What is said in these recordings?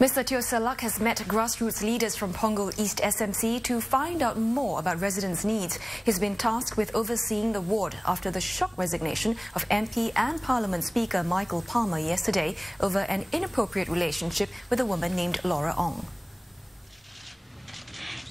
Mr. Teo Luck has met grassroots leaders from Punggol East SMC to find out more about residents' needs. He's been tasked with overseeing the ward after the shock resignation of MP and Parliament Speaker Michael Palmer yesterday over an inappropriate relationship with a woman named Laura Ong.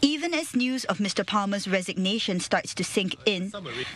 Even as news of Mr. Palmer's resignation starts to sink in,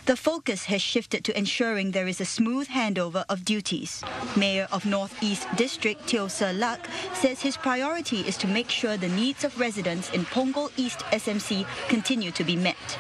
the focus has shifted to ensuring there is a smooth handover of duties. Mayor of North East District Teo Ser Luck says his priority is to make sure the needs of residents in Punggol East SMC continue to be met.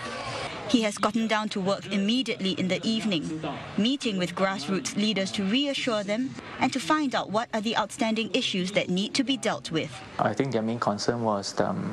He has gotten down to work immediately in the evening, meeting with grassroots leaders to reassure them and to find out what are the outstanding issues that need to be dealt with. I think their main concern was um,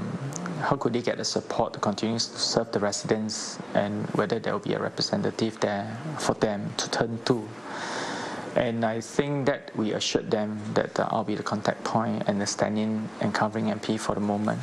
how could they get the support to continue to serve the residents and whether there will be a representative there for them to turn to. And I think that we assured them that uh, I'll be the contact point and the standing and covering MP for the moment.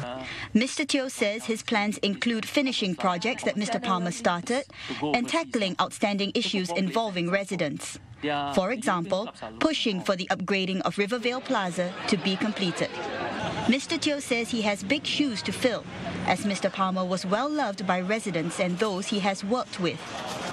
Mr. Teo says his plans include finishing projects that Mr. Palmer started and tackling outstanding issues involving residents. For example, pushing for the upgrading of Rivervale Plaza to be completed. Mr. Teo says he has big shoes to fill, as Mr. Palmer was well loved by residents and those he has worked with.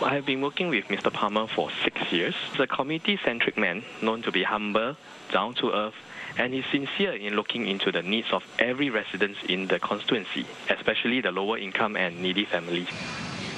I have been working with Mr. Palmer for six years. He's a community-centric man, known to be humble, down to earth, and he's sincere in looking into the needs of every resident in the constituency, especially the lower income and needy families.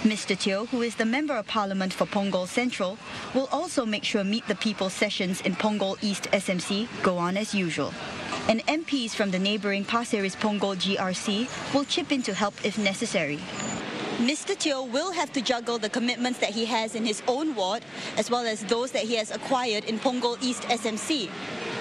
Mr. Teo, who is the Member of Parliament for Punggol Central, will also make sure Meet the People sessions in Punggol East SMC go on as usual and MPs from the neighbouring Pasir Ris Punggol GRC will chip in to help if necessary. Mr. Teo will have to juggle the commitments that he has in his own ward as well as those that he has acquired in Punggol East SMC.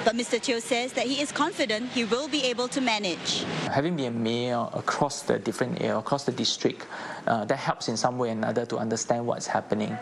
But Mr. Teo says that he is confident he will be able to manage. Having been a mayor across the different area, across the district, uh, that helps in some way or another to understand what's happening.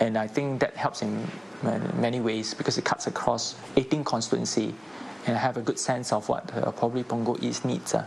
And I think that helps in many ways because it cuts across 18 constituency and have a good sense of what uh, probably Punggol East needs. Uh.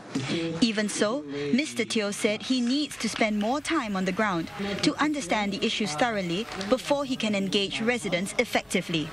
Even so, Mr. Teo said he needs to spend more time on the ground to understand the issues thoroughly before he can engage residents effectively.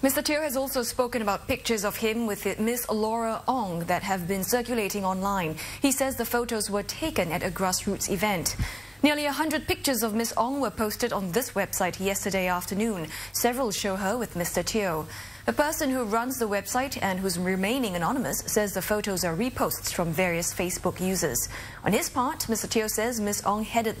Mr. Teo has also spoken about pictures of him with Miss Laura Ong that have been circulating online. He says the photos were taken at a grassroots event. Nearly 100 pictures of Miss Ong were posted on this website yesterday afternoon. Several show her with Mr. Teo. The person who runs the website and who's remaining anonymous says the photos are reposts from various Facebook users. On his part, Mr. Teo says Ms. Ong headed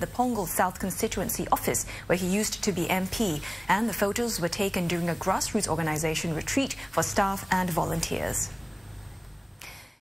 the Punggol South constituency office where he used to be MP and the photos were taken during a grassroots organization retreat for staff and volunteers.